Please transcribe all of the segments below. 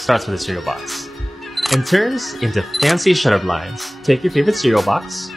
starts with a cereal box and turns into fancy shutter blinds. Take your favorite cereal box,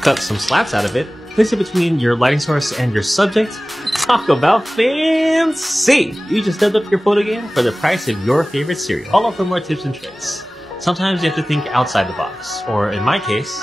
cut some slats out of it, place it between your lighting source and your subject. Talk about fancy! You just stepped up your photo game for the price of your favorite cereal. Follow for more tips and tricks. Sometimes you have to think outside the box, or in my case,